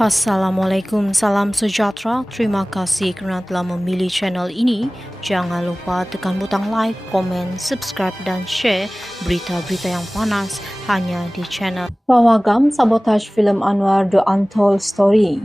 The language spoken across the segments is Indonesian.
Assalamualaikum, salam sejahtera. Terima kasih kerana telah memilih channel ini. Jangan lupa tekan butang like, komen, subscribe dan share berita-berita yang panas hanya di channel. Pawagam sabotaj filem Anwar The Untold Story.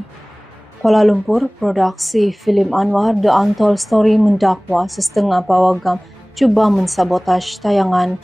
Kuala Lumpur, produksi filem Anwar The Untold Story mendakwa setengah pawagam cuba mensabotaj tayangan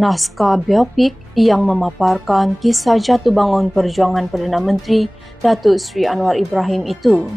naskah biopik yang memaparkan kisah jatuh bangun perjuangan Perdana Menteri Datuk Seri Anwar Ibrahim itu.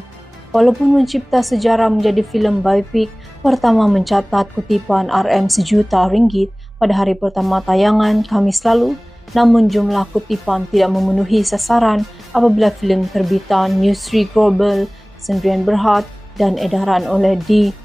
Walaupun mencipta sejarah menjadi filem biopik pertama mencatat kutipan RM sejuta ringgit pada hari pertama tayangan Khamis lalu, namun jumlah kutipan tidak memenuhi sasaran apabila filem terbitan Newsree Global sendirian berhad dan edaran oleh D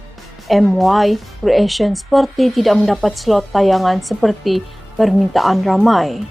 MY Creation seperti tidak mendapat slot tayangan seperti permintaan ramai.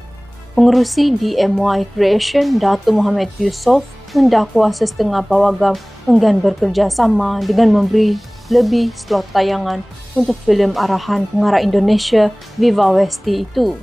Pengerusi di MY Creation, Datuk Muhammad Yusof, mendakwa setengah pawagam enggan bekerjasama dengan memberi lebih slot tayangan untuk filem arahan pengarah Indonesia Viva Westi itu.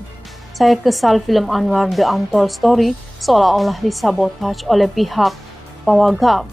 Saya kesal filem Anwar The Untold Story seolah-olah disabotaj oleh pihak pawagam.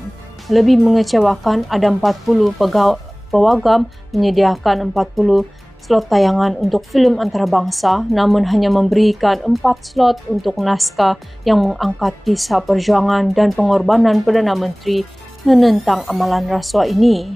Lebih mengecewakan ada 40 pegawai Pawagam menyediakan 40 slot tayangan untuk filem antarabangsa namun hanya memberikan 4 slot untuk naskah yang mengangkat kisah perjuangan dan pengorbanan Perdana Menteri menentang amalan rasuah ini.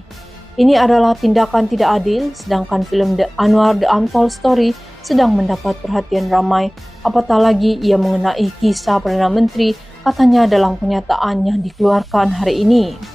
Ini adalah tindakan tidak adil sedangkan filem The Anwar The Untold Story sedang mendapat perhatian ramai apatah lagi ia mengenai kisah Perdana Menteri katanya dalam pernyataan yang dikeluarkan hari ini.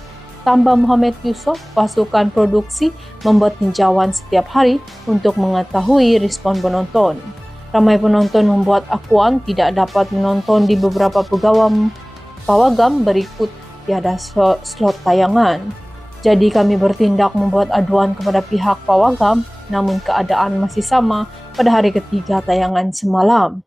Tambah Muhammad Yusof, pasukan produksi membuat tinjauan setiap hari untuk mengetahui respon penonton. Ramai penonton membuat akuan tidak dapat menonton di beberapa pegawai pawagam berikut tiada slot tayangan. Jadi kami bertindak membuat aduan kepada pihak pawagam namun keadaan masih sama pada hari ketiga tayangan semalam.